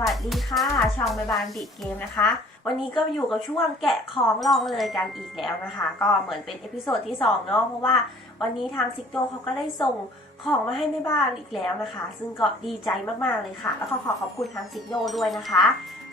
วัสดีค่ะ ช่องใบบานติดเกมนะคะ วันนี้ก็อยู่กับช่วงแกะของลองเลยกันอีกแล้วนะคะ ก็เหมือนเป็นเอพิโซดที่2เนาะเพราะว่าวันนี้ทางซิกโตเขาก็ได้ส่งของมาให้แม่บ้านอีกแล้วนะคะ ซึ่งก็ดีใจมากๆเลยค่ะ แล้วก็ขอขอบคุณทางซิกโตด้วยนะคะ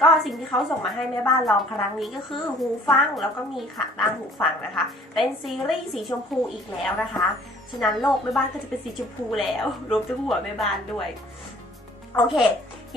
ก็สิ่งที่เขาส่งมาให้แม่บ้านลองครั้งนี้ก็คือหูฟังแล้วก็มีขาตั้งหูฟังนะคะ เป็นซีรีส์สีชมพูอีกแล้วนะคะ ฉะนั้นโลกแม่บ้านก็จะเป็นสีชมพูแล้วรวมถึงหัวแม่บ้านด้วย โอเค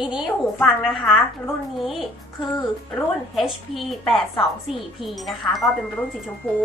ทีนี้หูฟังนะคะ รุ่นนี้คือรุ่น HP 824P นะคะ ก็เป็นรุ่นสีชมพู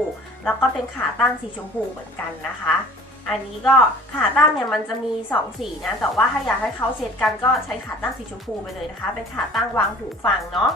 แล้วก็เป็นขาตั้งสีชมพูเหมือนกันนะคะ อันนี้ก็ขาตั้งเนี่ยมันจะมี 2 สีนะ แต่ว่าถ้าอยากให้เขาเซตกันก็ใช้ขาตั้งสีชมพูไปเลยนะคะ เป็นขาตั้งวางหูฟังเนาะ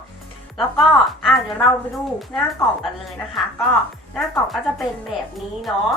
แล้วก็อะเดี๋ยวเราไปดูหน้ากล่องกันเลยนะคะ ก็หน้ากล่องก็จะเป็นแบบนี้เนาะ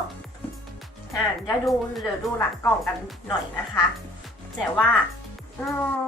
อ่าจะดูเดี๋ยวดูหลังกล่องกันหน่อยนะคะ แต่ว่าอืม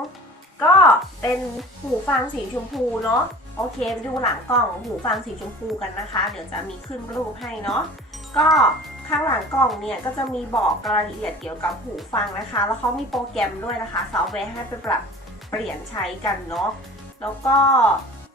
ก็เป็นหูฟังสีชมพูเนาะโอเคไปดูหลังกล่องหูฟังสีชมพูกันนะคะ เดี๋ยวจะมีขึ้นรูปให้เนาะก็ข้างหลังกล่องเนี่ยก็จะมีบอกรายละเอียดเกี่ยวกับหูฟังนะคะ แล้วเขามีโปรแกรมด้วยนะคะซอฟต์แวร์ให้ไปปรับเปลี่ยนใช้กันเนาะแล้วก็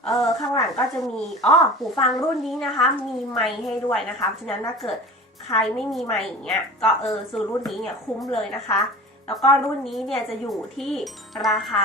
เออข้างหลังก็จะมีอ๋อหูฟังรุ่นนี้นะคะ มีไมค์ให้ด้วยนะคะฉะนั้นถ้าเกิดใครไม่มีไมค์อย่างเงี้ยก็เออซื้อรุ่นนี้เนี่ยคุ้มเลยนะคะ แล้วก็รุ่นนี้เนี่ยจะอยู่ที่ราคา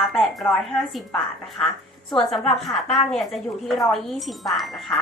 850 บาทนะคะ ส่วนสำหรับขาตั้งเนี่ยจะอยู่ที่ 120 บาทนะคะ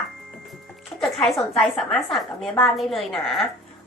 ถ้าเกิดใครสนใจสามารถสั่งกับแม่บ้านได้เลยนะ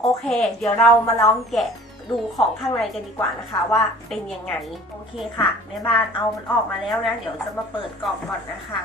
โอเค เดี๋ยวเรามาลองแกะดูของข้างในกันดีกว่านะคะว่าเป็นยังไง โอเคค่ะแม่บ้านเอามันออกมาแล้วนะ เดี๋ยวจะมาเปิดกล่องก่อนนะคะ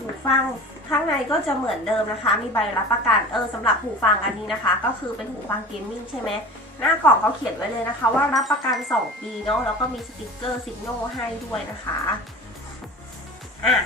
หูฟังข้างในก็จะเหมือนเดิมนะคะ มีใบรับประกันเออสำหรับหูฟังอันนี้นะคะ ก็คือเป็นหูฟังเกมมิ่งใช่ไหมหน้ากล่องเขาเขียนไว้เลยนะคะ ว่ารับประกัน 2 ปีเนาะแล้วก็มีสติกเกอร์สิกโนให้ด้วยนะคะอะ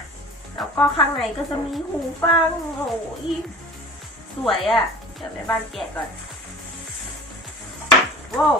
แล้วก็ข้างในก็จะมีหูฟังโอ้ยสวยอะ่ะ เดี๋ยวแม่บ้านแกะก่อนว้าว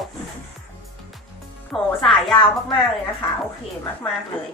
โหสายยาวมากๆเลยนะคะ โอเคมากๆเลย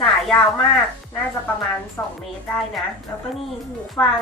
สายยาวมาก น่าจะประมาณ 2 เมตรได้นะ แล้วก็นี่หูฟัง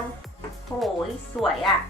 โหยสวยอะ่ะ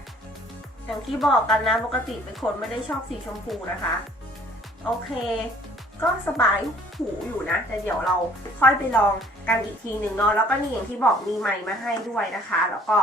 อย่างที่บอกกันนะ ปกติเป็นคนไม่ได้ชอบสีชมพูนะคะ โอเค ก็สบายหูอยู่นะ แต่เดี๋ยวเราค่อยไปลองกันอีกทีหนึ่งเนาะ แล้วก็นี่อย่างที่บอกมีไมค์มาให้ด้วยนะคะ แล้วก็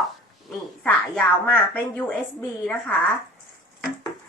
นี่สายยาวมาก เป็น USB นะคะ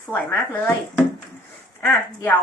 สวยมากเลย อะ เดี๋ยว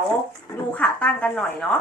ดูขาตั้งกันหน่อยเนาะ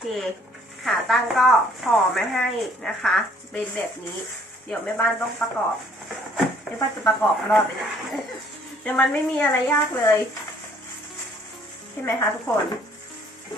เคขาตั้งก็ห่อมาให้นะคะ เป็นแบบนี้ เดี๋ยวแม่บ้านต้องประกอบไม่ว่านจะประกอบรอดไปเนี่ยแต่มันไม่มีอะไรยากเลยใช่ไหมคะทุกคน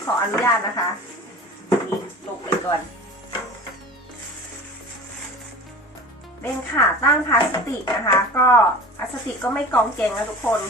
ขออนุญาตนะคะนี่ลงไปก่อนเป็นขาตั้งพลาสติกนะคะ ก็พลาสติกก็ไม่กองเจงนะทุกคน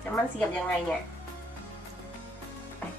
แต่มันเสียบยังไงเนี่ย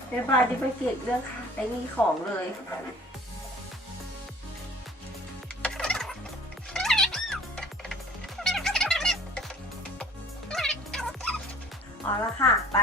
เรียบร้อยดิไปเก็บเรื่องค่ะไอ้นี่ของเลยอ๋อแล้วค่ะ ไป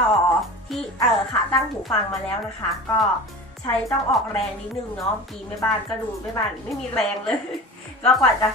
ต่อที่เอ่อขาตั้งหูฟังมาแล้วนะคะ ก็ใช้ต้องออกแรงนิดนึงเนาะกีแม่บ้านก็ดูแม่บ้านไม่มีแรงเลย ก็กว่าจะ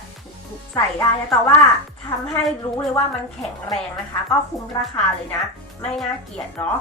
ใส่ได้นะแต่ว่าทำให้รู้เลยว่ามันแข็งแรงนะคะ ก็คุ้มราคาเลยนะ ไม่น่าเกลียดเนาะ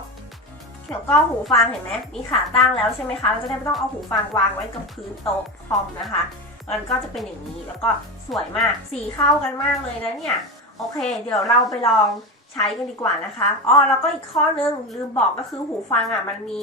แล้วก็หูฟังเห็นไหมมีขาตั้งแล้วใช่ไหมคะ เราจะได้ไม่ต้องเอาหูฟังวางไว้กับพื้นโต๊ะคอมนะคะ มันก็จะเป็นอย่างนี้แล้วก็สวยมากสีเข้ากันมากเลยนะเนี่ย โอเค เดี๋ยวเราไปลองใช้กันดีกว่านะคะอ๋อแล้วก็อีกข้อนึงลืมบอกก็คือหูฟังอะมันมี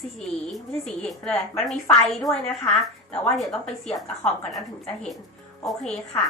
สีไม่ใช่สีเลยมันมีไฟด้วยนะคะ แต่ว่าเดี๋ยวต้องไปเสียบกับคอมกันนถึงจะเห็น โอเคค่ะ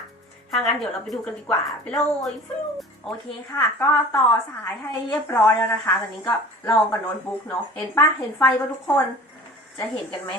ถ้างั้นเดี๋ยวเราไปดูกันดีกว่า ไปเลยฟิวโอเคค่ะ ก็ต่อสายให้เรียบร้อยแล้วนะคะ ตอนนี้ก็ลองกับโน้ตบุ๊กเนาะ เห็นปะเห็นไฟปะทุกคน จะเห็นกันไหม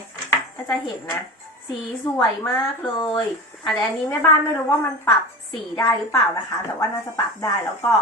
ถ้าจะเห็นนะ สีสวยมากเลยอันอันนี้แม่บ้านไม่รู้ว่ามันปรับสีได้หรือเปล่านะคะ แต่ว่าน่าจะปรับได้แล้วก็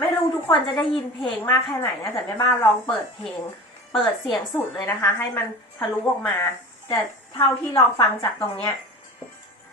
ไม่รู้ทุกคนจะได้ยินเพลงมากแค่ไหนนะ แต่แม่บ้านลองเปิดเพลง เปิดเสียงสุดเลยนะคะ ให้มันทะลุออกมา แต่เท่าที่ลองฟังจากตรงเนี้ย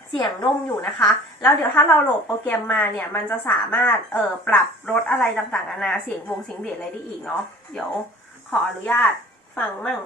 เสียงนุ่มอยู่นะคะ แล้วเดี๋ยวถ้าเราโหลดโปรแกรมมาเนี่ย มันจะสามารถเอ่อปรับลดอะไรต่างๆนานาเสียงวงเสียงเบียดอะไรได้อีกเนาะ เดี๋ยวขออนุญาตฟังมั่ง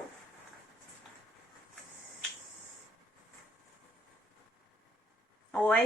โอ้ย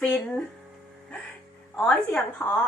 ฟิน โอ้ยเสียงเพาะ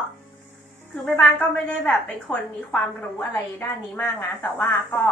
คือแม่บ้านก็ไม่ได้แบบเป็นคนมีความรู้อะไรด้านนี้มากนะ แต่ว่าก็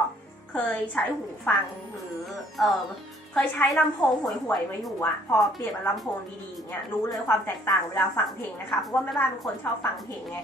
เคยใช้หูฟังหรือเออ เคยใช้ลำโพงห่วยๆมาอยู่อะพอเปลี่ยนเป็นลำโพงดีๆเนี่ยรู้เลยความแตกต่างเวลาฟังเพลงนะคะ เพราะว่าแม่บ้านเป็นคนชอบฟังเพลงไง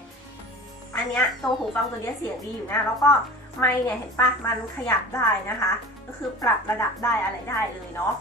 อันเนี้ยตัวหูฟังตัวเนี้ยเสียงดีอยู่นะ แล้วก็ไมค์เนี่ยเห็นปะมันขยับได้นะคะ ก็คือปรับระดับได้อะไรได้เลยเนาะ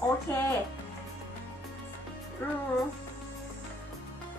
โอเค อืม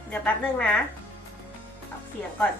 เดี๋ยวแป๊บนึงนะปรับเสียงก่อน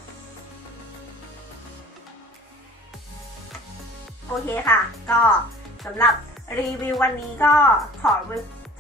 โอเคค่ะ ก็สำหรับ รีวิววันนี้ก็ขอ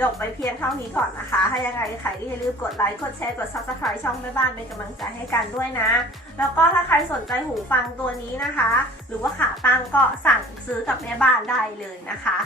จบไปเพียงเท่านี้ก่อนนะคะ ถ้ายังไงใครก็อย่าลืมกดไลค์ กดแชร์ กด subscribe ช่องแม่บ้านเป็นกำลังใจให้กันด้วยนะ แล้วก็ถ้าใครสนใจหูฟังตัวนี้นะคะ หรือว่าขาตั้งก็สั่งซื้อกับแม่บ้านได้เลยนะคะ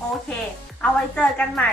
โอเค เอาไว้เจอกันใหม่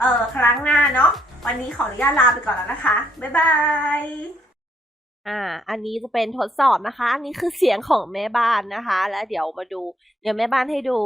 เออครั้งหน้าเนาะ วันนี้ขออนุญาตลาไปก่อนแล้วนะคะ บ๊ายบาย อ่า อันนี้จะเป็นทดสอบนะคะ อันนี้คือเสียงของแม่บ้านนะคะ แล้วเดี๋ยวมาดู เดี๋ยวแม่บ้านให้ดู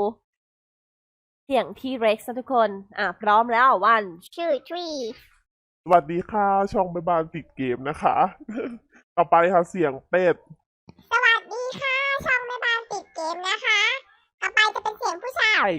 เสียงที่เร็กซ์นะทุกคน อ่าพร้อมแล้ววันชื่อทรีสวัสดีค่ะ ช่องแม่บ้านติดเกมนะคะ ต่อไปค่ะเสียงเป็ด สวัสดีค่ะ ช่องแม่บ้านติดเกมนะคะ ต่อไปจะเป็นเสียงผู้ชาย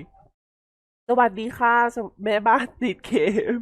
สวัสดีค่ะแม่บ้านติดเกม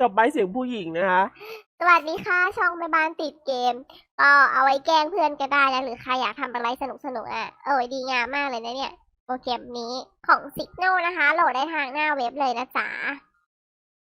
ต่อไปเสียงผู้หญิงนะคะ สวัสดีค่ะ ช่องแม่บ้านติดเกม ก็เอาไว้แกล้งเพื่อนก็ได้นะหรือใครอยากทำอะไรสนุกสนุกๆอะเออดีงามมากเลยนะเนี่ย โปรแกรมนี้ของ Signal นะคะ โหลดได้ทางหน้าเว็บเลยนะจ๊ะ